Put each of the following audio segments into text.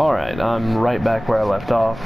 Alright, I'm right back where I left off.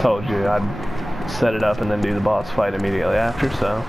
Told you I'd set it up and then do the boss fight immediately after, so...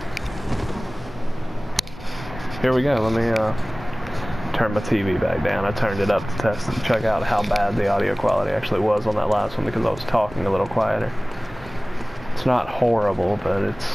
Here we go, let me uh, turn my TV back down. I turned it up to test and check out how bad the audio quality actually was on that last one because I was talking a little quieter. It's not horrible, but it's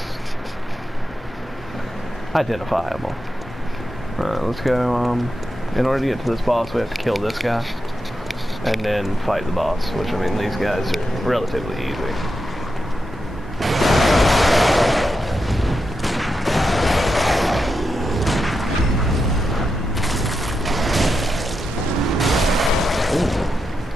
identifiable. Alright, let's go, um, in order to get to this boss we have to kill this guy and then fight the boss, which I mean these guys are relatively easy.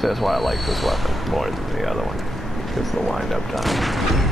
that's why I like this weapon more than the other one, because the wind-up time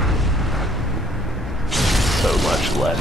less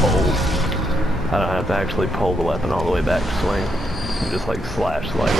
pull. I don't have to actually pull the weapon all the way back to swing. Just like slash slightly.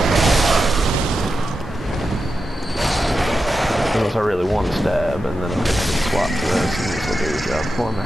Unless I really want to stab, and then I can swap to this, and this will do the job for me.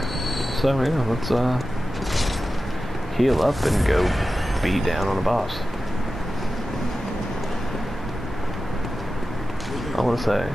So yeah, let's uh, heal up and go beat down on a boss. I want to say,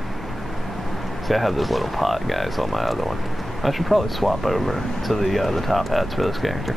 see I have this little pot guys on my other one. I should probably swap over to the uh, the top hats for this character.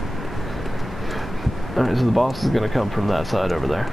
Alright, so the boss is going to come from that side over there.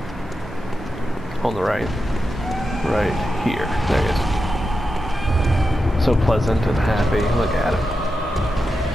On the right. Right here. There he is. So pleasant and happy. Look at him.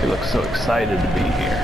He looks so excited to be here.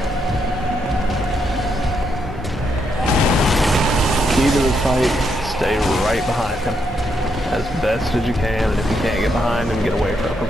Key to the fight, stay right behind him. As best as you can, and if you can't get behind them, get away from them.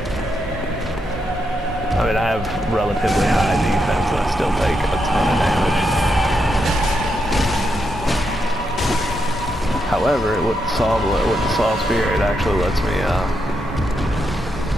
I mean, I have relatively high defense and I still take a ton of damage. However, with the saw, with the saw spear, it actually lets me uh,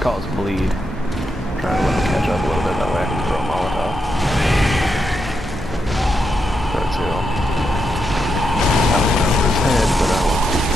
cause bleed. I'm trying to let them catch up a little bit, that way I can throw a Molotov. It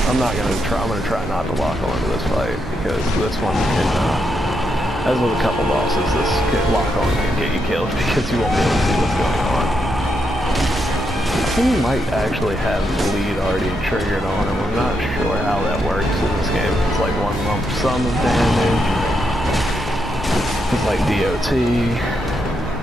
I'm not gonna try. I'm gonna try not to lock onto this fight because this one can. Uh, as with a couple bosses, this lock on can get you killed because you won't be able to see what's going on. I think you might actually have bleed already triggered on him. I'm not sure how that works in this game. It's like one lump sum of damage. It's like DOT.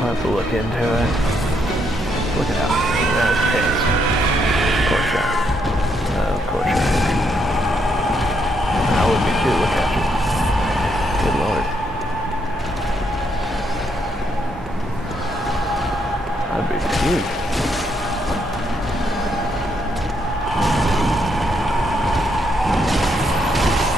I'll have to look into it. Look at how Look at you. Good lord. That'd be huge.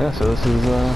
Yeah, so this is, uh,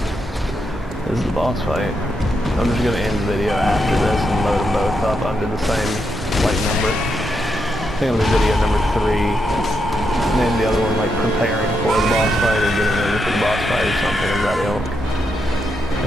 this is the boss fight. I'm just gonna end the video after this and load them both up under the same, like, number. I think I'm video number three And then the other one like preparing for the boss fight or getting ready for the boss fight or something of that ilk.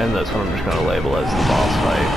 And this one I'm just to label as the boss fight.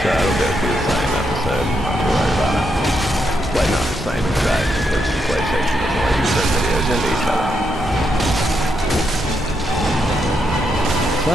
So it'll go through the same episode, not about it.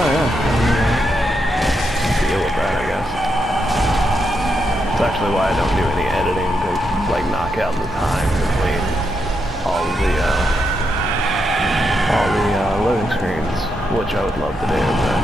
Yeah, deal with that I guess. That's actually why I don't do any editing to like knock out the time between all the uh, all the uh, loading screens, which I would love to do, but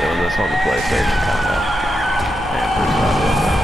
doing this on the PlayStation kind of hampers that a little bit.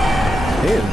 He is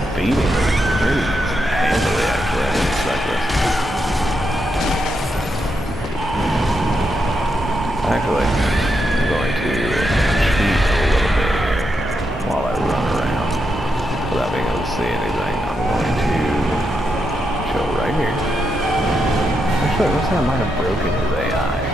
Looks I might have broken his AI.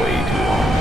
Way too long.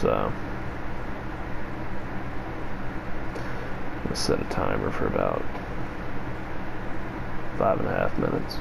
So... I'm gonna set a timer for about five and a half minutes.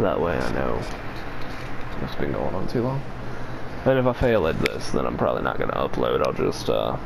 That way I know it's been going on too long. And if I fail at this, then I'm probably not going to upload. I'll just uh,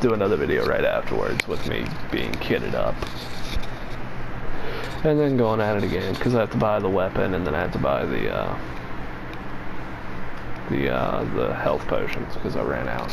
do another video right afterwards with me being kitted up. And then going at it again, because I have to buy the weapon, and then I have to buy the, uh, the, uh, the health potions, because I ran out.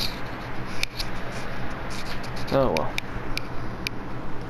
Oh well.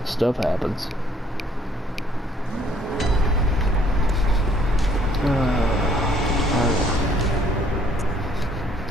Stuff happens.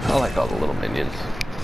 I like all the little minions.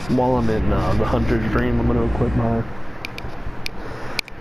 While I'm in uh, the Hunter's Dream, I'm going to equip my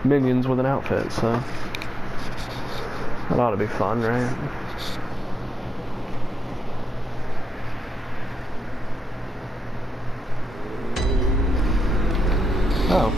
minions with an outfit, so that ought to be fun, right? Oh.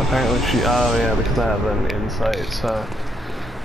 Apparently she, oh yeah, because I have an insight, so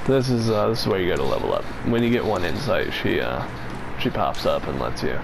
this is, uh, this is where you go to level up. When you get one insight, she, uh, she pops up and lets you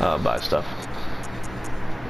uh, buy stuff.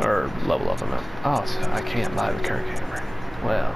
Or level up, I meant. Oh, so I can't buy the Kirkhammer. Well,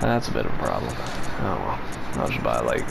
that's a bit of a problem. Oh well, I'll just buy like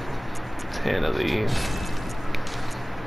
10 of these.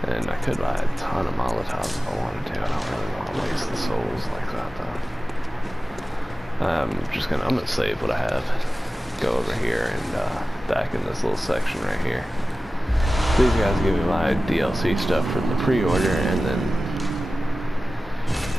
And I could buy a ton of Molotovs if I wanted to. I don't really want to waste the souls like that though. I'm just gonna, I'm gonna save what I have. Go over here and uh, back in this little section right here. These guys give me my DLC stuff from the pre-order, and then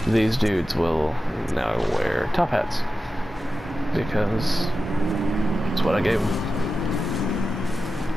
these dudes will now wear top hats. Because that's what I gave them.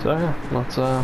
So yeah, let's uh...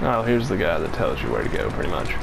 Oh, here's the guy that tells you where to go, pretty much.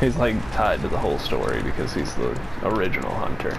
He's like tied to the whole story because he's the original hunter.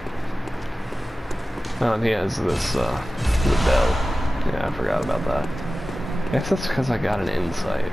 Oh, and he has this, uh, the bell. Yeah, I forgot about that. I guess that's because I got an insight.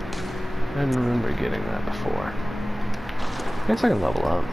I didn't remember getting that before. I guess I can level up.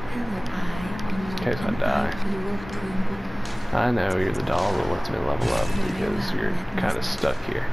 In case I die. I know you're the doll that lets me level up because you're kind of stuck here.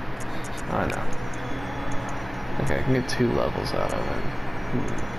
I know. Okay, I can get two levels out of it. Hmm.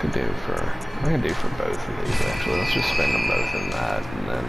Could do for, I can do for both of these actually. Let's just spend them both in that and then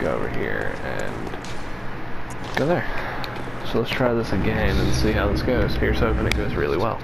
go over here and go there. So let's try this again and see how this goes. Here's hoping it goes really well.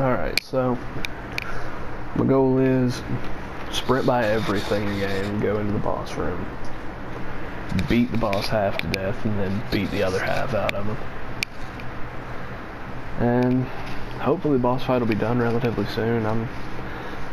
Alright, so my goal is sprint by everything again, go into the boss room, beat the boss half to death, and then beat the other half out of him. And hopefully the boss fight will be done relatively soon. I'm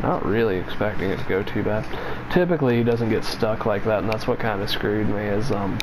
not really expecting it to go too bad. Typically he doesn't get stuck like that, and that's what kind of screwed me is um,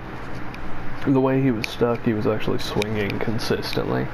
the way he was stuck, he was actually swinging consistently.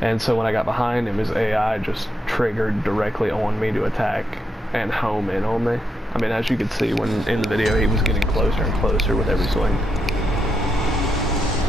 And so when I got behind him, his AI just triggered directly on me to attack and home in on me. I mean, as you can see when in the video, he was getting closer and closer with every swing.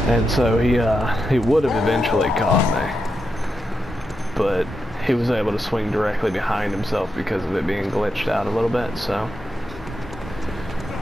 And so he, uh, he would have eventually caught me. But he was able to swing directly behind himself because of it being glitched out a little bit, so.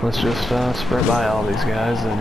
Let's just uh, by all these guys and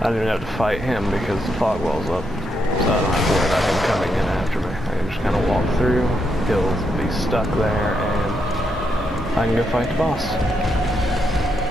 I didn't even have to fight him because the fog wall's up. So I don't have to worry about him coming in after me. I can just kind of walk through, he'll be stuck there, and I can go fight the boss.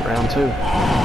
Round two.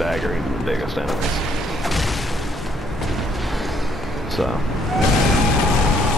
staggering biggest enemies. So,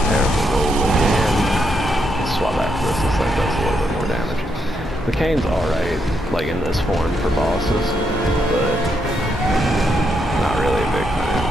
terrible again. Swap back this, this thing does a little bit more damage. The cane's alright, like in this form for bosses, but not really a big fan.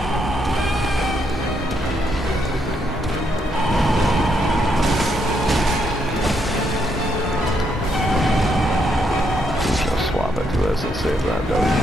swap it this and see if that does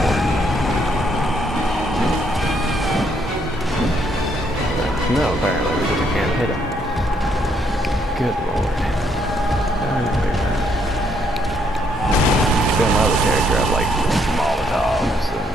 Still my other character have like Molotovs and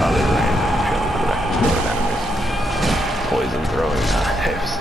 other random junk that can throw enemies. Poison throwing knives.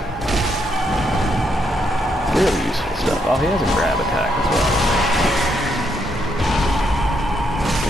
Really useful stuff. Oh, he has a grab attack as well.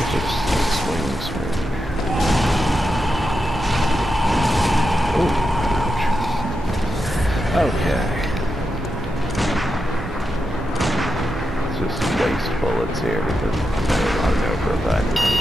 It's just swing, swing. Ooh. Okay. Just waste bullets here because I don't know for a fact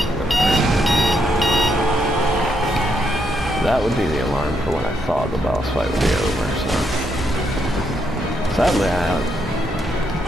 that would be the alarm for when I thought the boss fight would be over, so. Sadly, I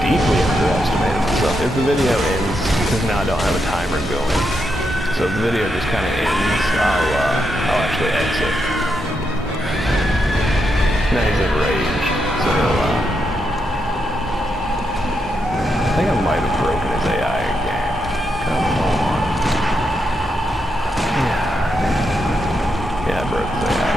deeply underestimated myself. If the video ends, because now I don't have a timer going, so if the video just kind of ends, I'll, uh, I'll actually exit.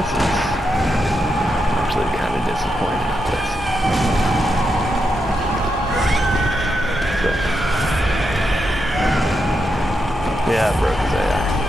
This is actually kind of disappointed with this. So, yeah, I broke his AI.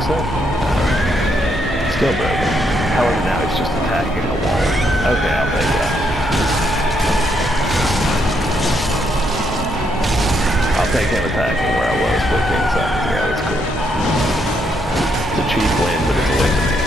It. Still broken. However, now he's just attacking a wall. Okay, I'll take that. I'll take him attacking where I was 15 seconds ago. That's cool. It's a cheap win, but it's a win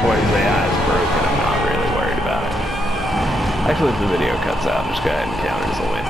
his AI is broken, I'm not really worried about it. Actually, if the video cuts out, I'm just go ahead and count it as a win.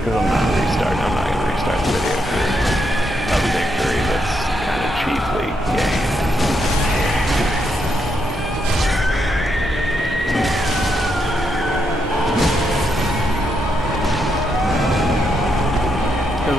Because I'm not restarting, I'm not going to restart the video for a victory that's kind of cheaply gained.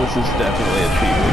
This is definitely a cheaper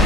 game.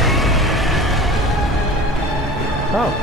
Some. Oh,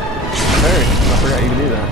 Parry, I forgot you could do that.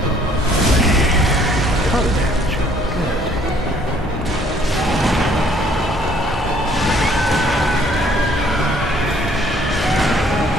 Ton of damage. Good.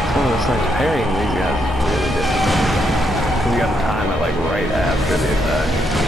It's one of those things, parrying these guys is really difficult. Because you gotta time it like right after the attack.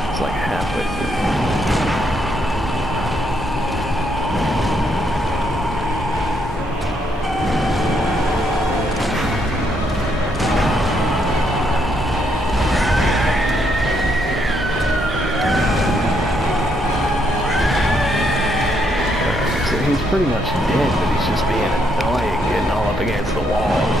Pretty much dead, but he's just being annoying, getting all up against the walls.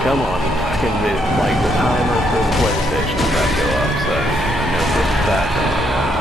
Come on, fucking did like the timer for the PlayStation is about to go up, so I know for a fact I'm